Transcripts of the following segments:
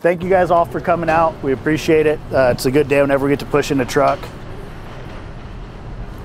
thank you guys all for coming out. We appreciate it. Uh, it's a good day whenever we get to push in the truck.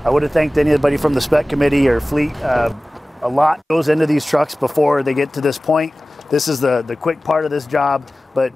I would have thanked anybody from the spec committee or fleet. Uh, a lot goes into these trucks before they get to this point. This is the, the quick part of this job, but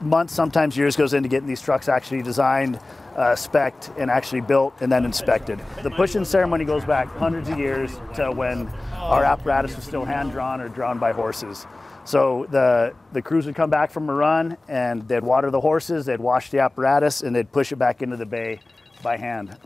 months, sometimes years goes into getting these trucks actually designed, uh, spec'd, and actually built and then inspected. The push-in ceremony goes back hundreds of years to when our apparatus was still hand-drawn or drawn by horses. So the, the crews would come back from a run and they'd water the horses, they'd wash the apparatus, and they'd push it back into the bay by hand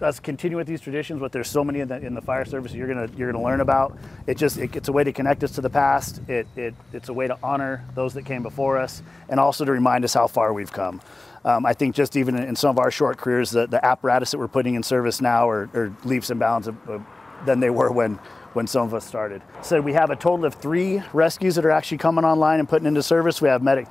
Let's continue with these traditions, but there's so many in the, in the fire service you're gonna you're gonna learn about. It just it, it's a way to connect us to the past. It, it it's a way to honor those that came before us, and also to remind us how far we've come. Um, I think just even in some of our short careers, the, the apparatus that we're putting in service now are, are leaps and bounds of, of, than they were when when some of us started. So we have a total of three rescues that are actually coming online and putting into service. We have Medic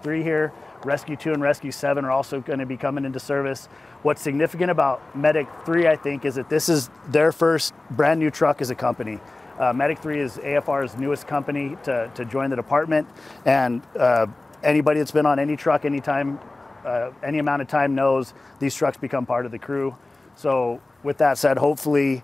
3 here, Rescue 2 and Rescue 7 are also going to be coming into service. What's significant about Medic 3, I think, is that this is their first brand new truck as a company. Uh, Medic 3 is AFR's newest company to, to join the department, and uh, anybody that's been on any truck anytime, uh, any amount of time knows these trucks become part of the crew. So, with that said, hopefully,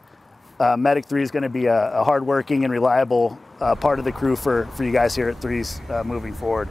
uh, Medic 3 is going to be a, a hardworking and reliable uh, part of the crew for, for you guys here at 3s uh, moving forward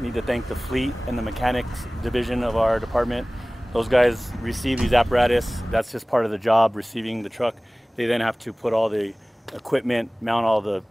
need to thank the fleet and the mechanics division of our department. Those guys receive these apparatus. That's just part of the job, receiving the truck. They then have to put all the equipment, mount all the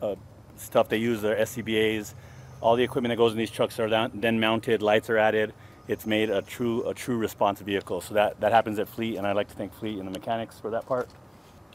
uh, stuff they use, their SCBAs. All the equipment that goes in these trucks are then mounted, lights are added. It's made a true a true response vehicle. So that, that happens at Fleet, and I'd like to thank Fleet and the mechanics for that part.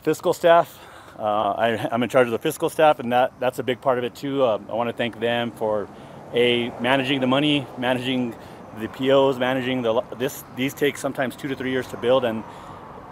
Fiscal staff, uh, I, am in charge of the fiscal staff, and that, that's a big part of it too. Uh, I want to thank them for a managing the money, managing the POs, managing the this these take sometimes two to three years to build, and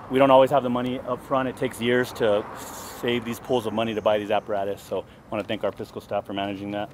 we don't always have the money up front. It takes years to save these pools of money to buy these apparatus. So I want to thank our fiscal staff for managing that,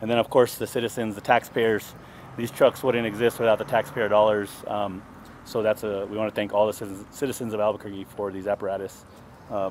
and then of course the citizens, the taxpayers. These trucks wouldn't exist without the taxpayer dollars. Um, so that's a we want to thank all the citizens of Albuquerque for these apparatus, uh,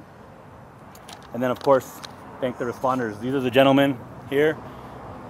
and then of course thank the responders. These are the gentlemen here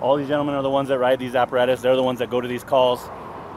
all these gentlemen are the ones that ride these apparatus. They're the ones that go to these calls.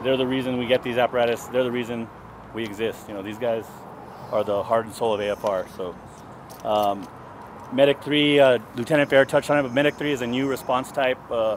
They're the reason we get these apparatus. They're the reason we exist. You know, these guys are the heart and soul of AFR. So, um, Medic 3, uh, Lieutenant Fair touched on it, but Medic 3 is a new response type. Uh,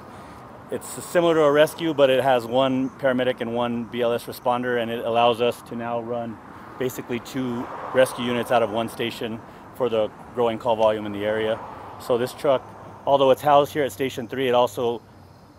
it's similar to a rescue, but it has one paramedic and one BLS responder, and it allows us to now run basically two rescue units out of one station for the growing call volume in the area. So this truck although it's housed here at Station 3, it also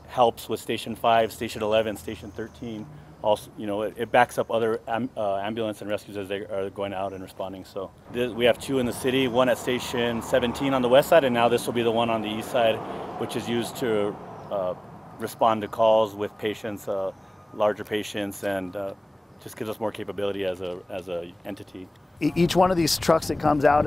helps with Station 5, Station 11, Station 13. Also, you know, it, it backs up other am, uh, ambulance and rescues as they are going out and responding. So this, we have two in the city, one at Station 17 on the west side, and now this will be the one on the east side, which is used to uh, respond to calls with patients, uh, larger patients, and uh, just gives us more capability as a as a entity each one of these trucks that comes out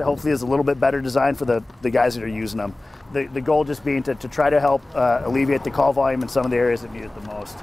hopefully is a little bit better designed for the, the guys that are using them. The, the goal just being to, to try to help uh, alleviate the call volume in some of the areas that need it the most.